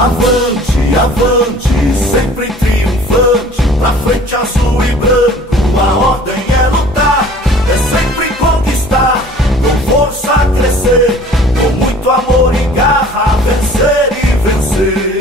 avante, sempre triunfante, pra frente azul e branco, a ordem é lutar, é sempre conquistar, com força crescer, com muito amor e garra, vencer e vencer.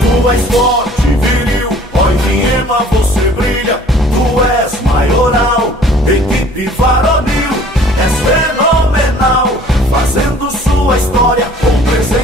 Tu és forte, viril, ó em Viema você brilha, tu és maioral, equipe varonil, és fenomenal, fazendo sua história, um presente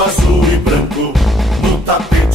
azul e branco no tapete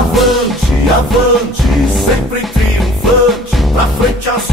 Avante, avante, sempre triunfante, pra frente as